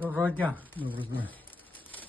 Доброго дня. Добре знаю.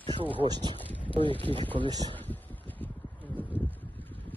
Пішов гость, той, який колись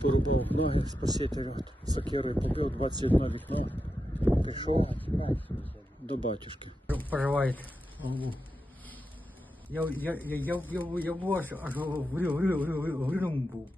порубав ноги спасителя, сокирою побив 21 вікно, прийшов до батюшки. Поживаєте? Я, я, я, я, я, я був аж, аж Рівному був.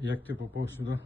Як ти попав сюди?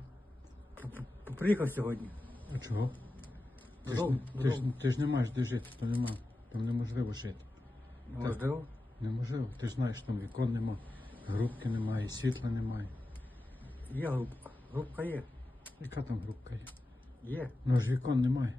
Приїхав сьогодні. А чого? Ти ж, ти, ж, ти ж не маєш де жити, то нема. Там неможливо жити. Можливо. Неможливо. Ти ж знаєш, там вікон нема, грубки немає, світла немає. Є групка. Групка є. Яка там грубка є? Є. Ну ж вікон немає.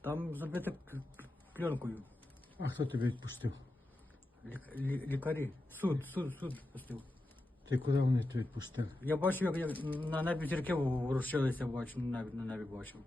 Там п- пленкою. А хто тебе відпустив? Лік- лі- Лікарі. Суд, суд, суд пустив. Ти куди вони тебе відпустили? Я бачив, як, як на небі зірки ворушилися, бачу, на небі, на небі бачив.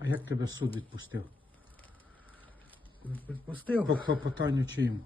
А як тебе суд відпустив? Пустив. По клопотанню чиїм?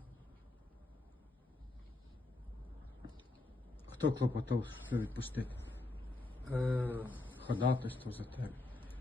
Хто клопотав, тебе відпустити? Е, Ходатайство за тебе.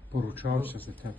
Поручався за тебе.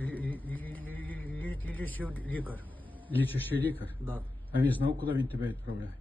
лі- лі- лі- лі- лі- лічив лікар. Лічащий лікар. Да, А він знав, куди він тебе відправляє?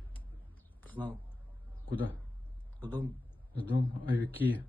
знав. Куди? Додому. Додому? А в які,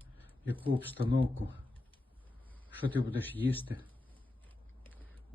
яку обстановку? Що ти будеш їсти?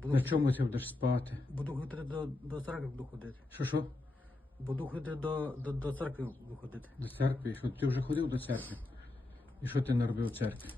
Буду, На чому ти будеш спати? буду ходити до, до церкви буду ходити. Що що? Буду ходити до, до, до церкви буду ходити. До церкви? І Що ти вже ходив до церкви? І що ти наробив в церкві?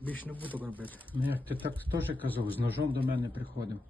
Більше не буду робити. Ну як ти так теж казав, з ножом до мене приходив.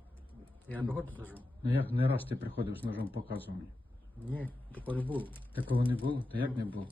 Я не приходжу теж. Ну як не раз ти приходив з ножом показував мені. Ні, такого не було. Такого не було? Та як не було?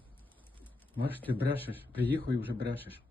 Бачиш, ти брешеш, приїхав і вже брешеш.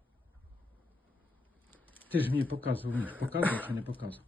Ти ж мені показував, мені показував чи не показував?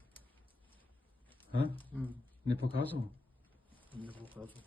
А? Не показував? Не показував.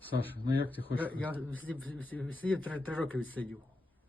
Саша, ну як ти хочеш? я сидів, сидів- сидів три, три роки відсидів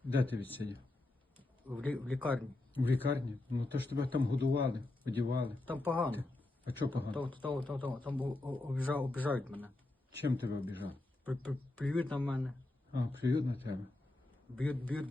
Де ти відсидів? в, лі, в лікарні. В лікарні? Ну то ж тебе там годували, одівали. Там погано. А чого погано? Там, там, там, там, там о- о- обіжають мене. Чим тебе обіжав? При- при- Плюють на мене. А, плюють на тебе. Б'ють, б'ють,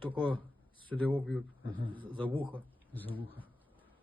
тако сюди об'ють Ага. за вуха. За вуха.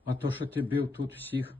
А то, що ти бив тут всіх,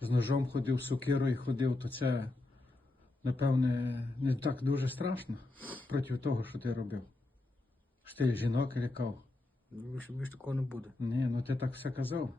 з ножом ходив, з сокирою ходив, то це, напевне, не так дуже страшно проти того, що ти робив. Що ти жінок лякав. Більше, більше такого не буде. Ні, ну ти так все казав.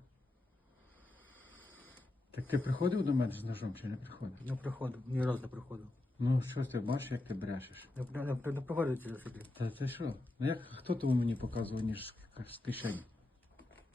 Так ти приходив до мене з ножом чи не приходив? Не приходив, ні разу не приходив. Ну що ж ти бачиш, як ти брешеш? Не, не, не, приходив ці сюди. Та ти що? Ну як хто того мені показував ніж з кишені?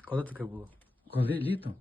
Коли таке було? Коли літом?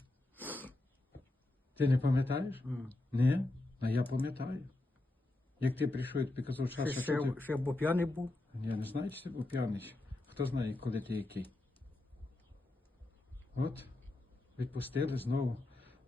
Ти не пам'ятаєш? М. Ні, а я пам'ятаю. Як ти прийшов і тобі казав, Ще, ще, ти... ще був п'яний був. Я не знаю, чи ти був п'яний. Хто знає, коли ти який. От, відпустили знову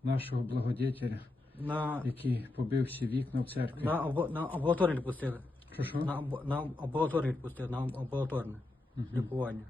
нашого благодетеля, На, який побив всі вікна в церкві. на, амбу- на амбулаторію відпустили. Що що? На, амбу- на амбулаторію відпустили, на амбулаторне Мгм. лікування.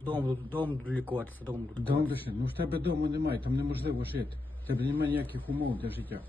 Дом, дом лікуватися, дом Дом лише. Ну в тебе дому немає, там неможливо жити. В тебе немає ніяких умов для життя.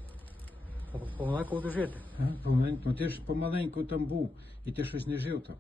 Помаленьку буду жити. А? Помаленьку. Ну ти ж помаленьку там був, і ти щось не жив там.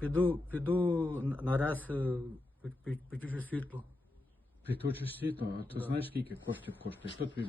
Піду, піду на- на е, під- під- підключу світло. Підключиш світло, а то знаєш скільки коштів коштує? Що тобі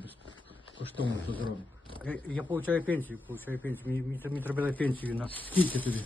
безкоштовно то зробить? Я, я получаю пенсію, получаю пенсію. Мені, мені, мені зробили пенсію на, Скільки тобі?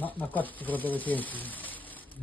на, на картці зробили пенсію.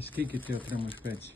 Скільки ти отримуєш пенсії?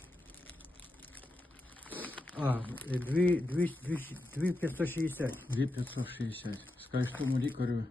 А, е, дві, дві, дві, дві 560. 2560. Скажеш тому лікарю,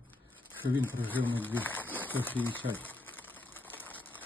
що він прожив на 260.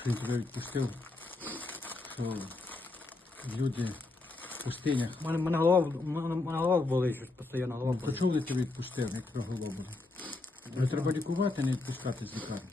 Що він тебе відпустив, що люди в пустинях. У мене, мене голова, мене, мене голова болить щось постійно, голова Ну, болить. чого ти тебе відпустив, як тебе голова буде? Ну, треба лікувати, не відпускати з лікарні.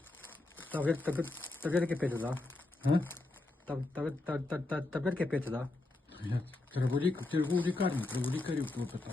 Таблет- таблет- Таблетки п'яти, да? А? Таб- таб- таб- таб- таб- Таблетки п'яти, да? Я- Треба лік... Ти був в лікарні, треба лікарів клопотати.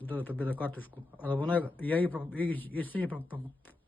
Да, тобі на карточку. Але вона, я її, про- я її- я сьогодні про- про-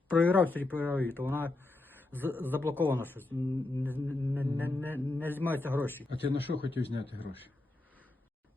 провірав, сьогодні провірав її, то вона з- заблокована щось. Не, не, не, не, не знімаються гроші. А ти на що хотів зняти гроші?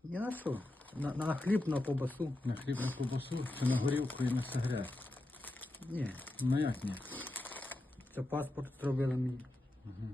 Ні на що? На, на хліб, на ковбасу. На хліб на колбасу чи на горілку і на сигарет? Ні. Ну як ні? Це паспорт зробили мені. Угу.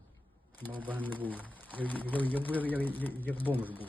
Мав би не було. Я, я, я, був як, як, як бомж був.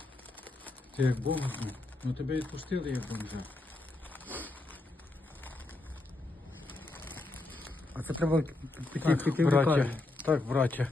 Ти як бомж був? Ну тебе відпустили як бомжа. А це треба піти, Так, піти в лікарню. так, браття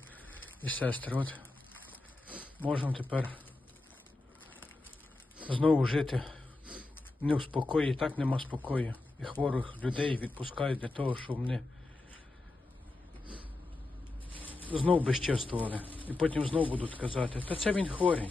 і сестри, от можемо тепер знову жити не в спокої, так нема спокою. І хворих людей відпускають для того, щоб вони знов безчинствували. І потім знов будуть казати, та це він хворий.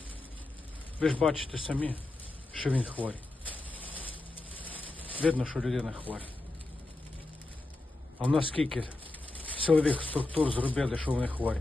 Ви ж бачите самі, що він хворий. Видно, що людина хвора. А в нас скільки силових структур зробили, що вони хворі.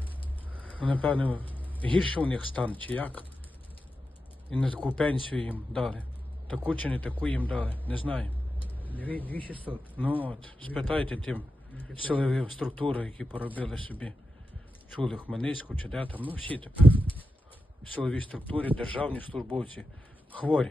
Ну, напевно, гірше у них стан чи як. І не таку пенсію їм дали. Таку чи не таку їм дали, не знаю. 2600. Ну от, спитайте тим силові структури, які поробили собі. Чули Хмельницьку чи де там, ну всі тепер. Силові структури, державні службовці хворі.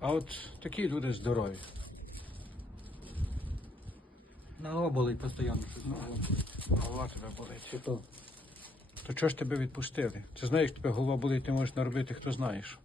А от такі люди здорові. На голова болить постійно. болить. Голова тебе болить. Чи то? То чого ж тебе відпустили? Ти знаєш, тебе голова болить, ти можеш наробити, хто знаєш.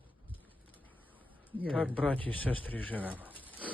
Є. Так, браті і сестри, живемо.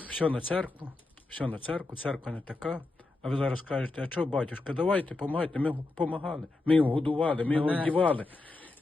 Все на церкву, все на церкву, церква не така. А ви зараз кажете, а що, батюшка, давайте, допомагайте. Ми допомагали, ми його годували, ми його одівали,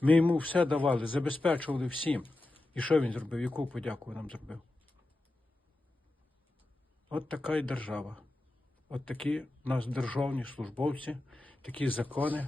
ми йому все давали, забезпечували всім. І що він зробив? Яку подяку нам зробив? От така і держава. От такі у нас державні службовці, такі закони,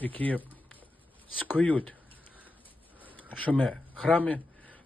які скують, що ми храми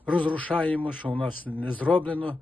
розрушаємо, що у нас не зроблено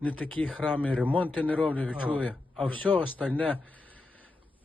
не такі храми, ремонти не роблять, чули. А все остальне,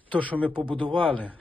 то, що ми побудували,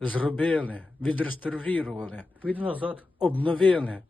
зробили, відреставрували, назад. обновили.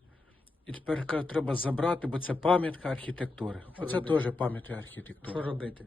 І тепер кажуть, треба забрати, бо це пам'ятка архітектури. Що Оце робити? теж пам'ятка архітектури. Що робити?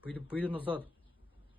Поїду, поїду назад.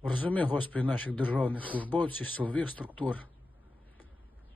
Розуми, Господи, наших державних службовців, силових структур,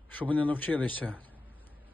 щоб вони навчилися,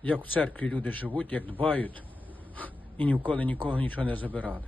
як в церкві люди живуть, як дбають, і ніколи нікого нічого не забирали.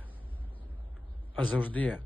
А завжди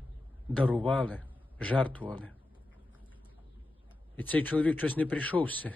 дарували, жертвували. І цей чоловік щось не прийшовся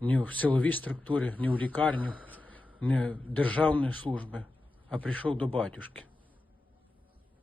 ні в силові структури, ні в лікарню, ні в державні служби, а прийшов до батюшки.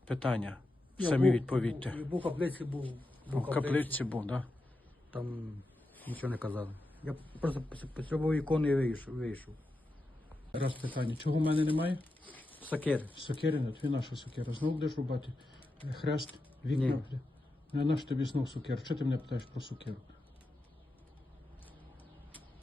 Питання. Я Самі був- відповідьте. Був, був каплиці, був. був В каплиці був, так? Там нічого не казали. Я просто потребував ікони і вийшов. вийшов. Раз питання. Чого в мене немає? Сокири. Сокири, ну твій наша сокира. Знову будеш рубати хрест, вікна. Ні. Ну, а на що тобі знов сокир? Що ти мене питаєш про сокиру?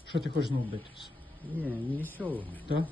Що ти хочеш знову битися? Ні, нічого. Так?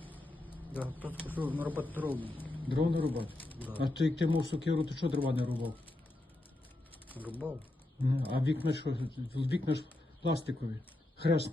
Я просто хочу на роботу дорогу. Дров не рубати. А ти як ти мав сокиру, то що дрова не рубав? Рубав. Ну, а вікна що? Вікна ж пластикові. Хрест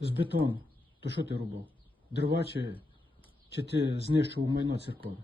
з бетону. То що ти рубав? Дрова чи, чи ти знищував майно церковне?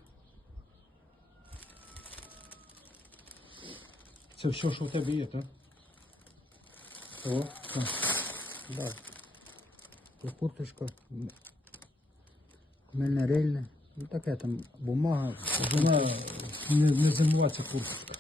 Це все, що в тебе є, так? О, Так. да. Це курточка. м- Мене Ну таке там бумага. Вона не, не зимова ця куртка.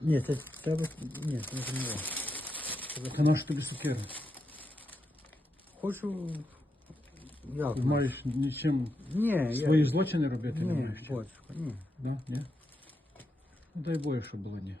Ні, це треба. Ні, не зимова. Та на що тобі сокира? Хочу. Як? Ти маєш нічим Ні, я... свої злочини робити не Ні, маєш. батюшка, ні. Да? Ні? Ну дай Боже, щоб було ні.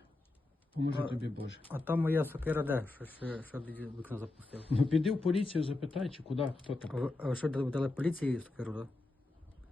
Поможи А- тобі Боже. А там моя сокира де? Що, що, що запустив? Ну піди в поліцію, запитай, чи куди, хто там. А А що дали дали поліції сокиру, так?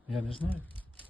Я не знаю.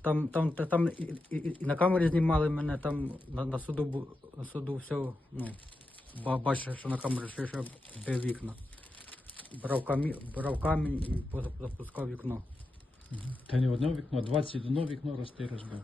Там, там, та- там і, і, і- і на камері знімали мене, там на, на суду бу- на суду все, ну, ба- бачиш, що на камері ще, ще бив вікна. Брав, камінь, брав камінь і запускав вікно. Та не одне вікно, а 21 вікно рости розбив.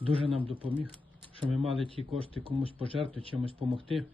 Дуже нам допоміг, що ми мали ті кошти комусь пожертвувати, чимось допомогти.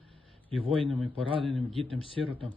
І воїнам, і пораненим, і дітям, сиротам.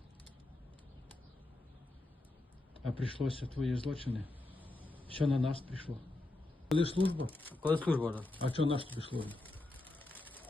А прийшлося твої злочини. Що на нас прийшло? Коли служба? Коли служба, так? А що наш тобі служба?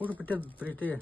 Хочу прийти, прийти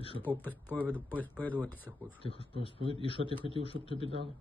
І що? по- по- повід- посповідуватися хочу. Ти хочеш розповідати? І що ти хотів, щоб тобі дали?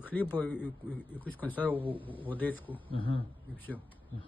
Хліба, і- і- якусь консерву, водичку Ага, і все. ага.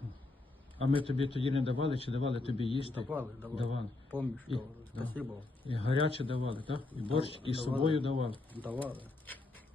А ми тобі тоді не давали, чи давали тобі їсти? Давали, давали. Давали. Помніш, І- давали. да. Спасибо. І гаряче давали, так? І борщ, і з давали. собою давали. Давали.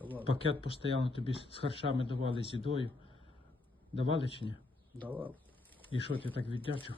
Давали. Пакет постійно тобі з харчами давали, з їдою. Давали чи ні? Давав. І що ти так віддячив?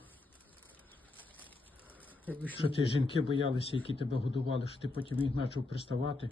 Що ти жінки боялися, які тебе годували, що ти потім їх почав приставати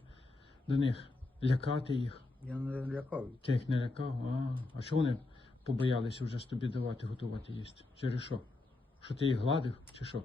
до них, лякати їх. Я не лякав. Ти їх не лякав? А, а що вони побоялися вже з тобі давати, готувати їсти? Через що? Що ти їх гладив, чи що?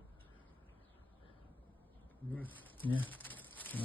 Ні. Ні. А.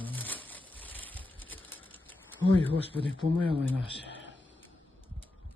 Ой, Господи, помилуй нас.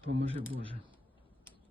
Поможи Боже.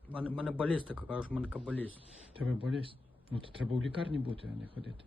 У мене, мене болість така, кажуть, в мене кабалість. Тебе болість? Ну то треба в лікарні бути, а не ходити.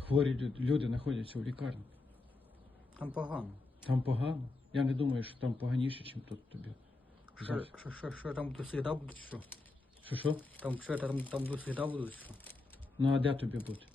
Хворі люд- люди знаходяться в лікарні. Там погано. Там погано. Я не думаю, що там поганіше, ніж тут тобі. Що, що, що, що там буду завжди бути, що? Що що? Там що там, там буду завжди буду, що? Ну а де тобі бути?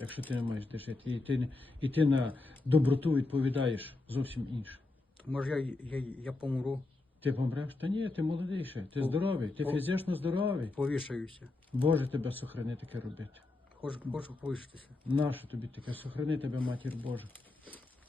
Якщо ти не маєш де жити. І ти, не- і ти на доброту відповідаєш зовсім інше. Може я, я, я помру, Ти помреш? Та ні, ти молодий ще, ти О, здоровий, ти о. фізично здоровий. повішаюся. Боже тебе сохрани таке робити. Хочу, хочу повішатися. Нащо тобі таке? Сохрани тебе, матір Божа.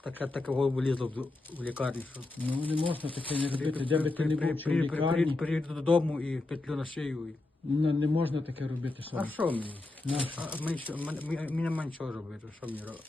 Таке, таке в голову лізло в, в лікарні, що. Ну не можна таке не робити. Де би ти не був, чи в при- при- лікарні, Приїду додому і петлю на шию. І... ну, не можна таке робити А собі. що мені? Нащо? А мені, що, мене, мені, мені нема нічого робити, що мені робити?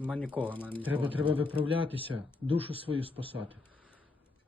Мене, нікого, мене Треба, треба виправлятися, душу свою спасати.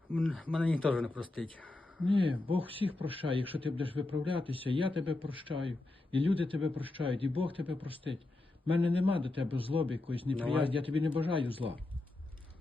Мене, мене ніхто вже не простить. Ні, Бог всіх прощає. Якщо ти будеш виправлятися, я тебе прощаю, і люди тебе прощають, і Бог тебе простить. У мене нема до тебе злоби якоїсь неприязні, я тобі не бажаю зла.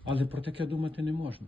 Але про таке думати не можна.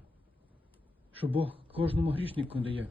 Що Бог кожному грішнику дає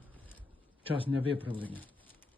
час для виправлення.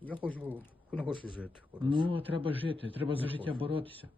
Я хочу, не хочу жити. Ну, треба жити, треба за життя хочу. боротися.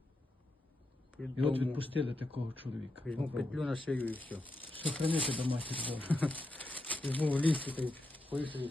І от відпустили такого чоловіка. Візьму петлю на шию і все. Сохрани тебе, матір Божа. Візьму в лісі та й повішаюся.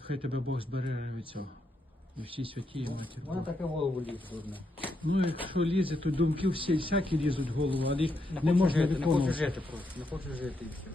Хай тебе Бог збереже від цього. І всі святі, і матір Вона Божа. таке в голову лізе одне. Ну, якщо лізе, то думки всі всякі лізуть в голову, але їх не, хочу можна жити, не хочу жити просто, не хочу жити і все.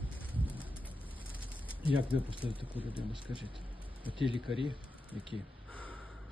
Як випустили таку людину, скажіть? Оті лікарі, які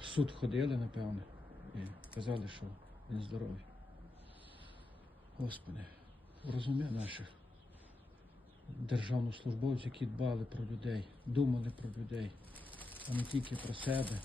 в суд ходили, напевне, і казали, що він здоровий. Господи, розуми наших державних службовців, які дбали про людей, думали про людей, а не тільки про себе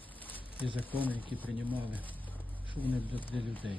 і закони, які приймали, що вони для, для людей,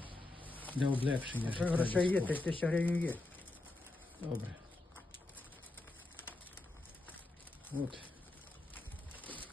для облегшення життя. грошей є, людського. тисяч тисяча гривень є. Добре. От.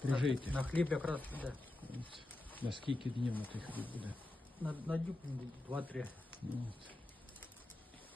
Прожийте. На хліб якраз піде. От. На скільки днів на тих хліб буде? На, на дню два-три. Ну.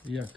Як?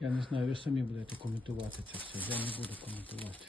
Я не знаю, ви самі будете коментувати це все. Я не буду коментувати.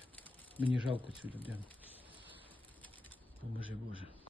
Мені жалко цю людину. Поможи Боже.